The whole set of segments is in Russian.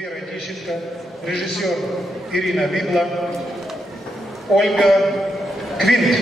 Вера Тищенко, режиссер Ирина Вибла, Ольга Квинт.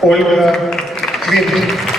Ольга Квинт.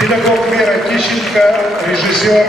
педагог Вера Тищенко, режиссер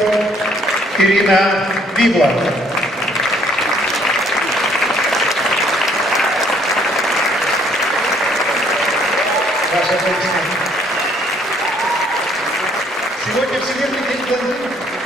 Ирина Библа. Ваша песня. Сегодня Всемирный день блондинок.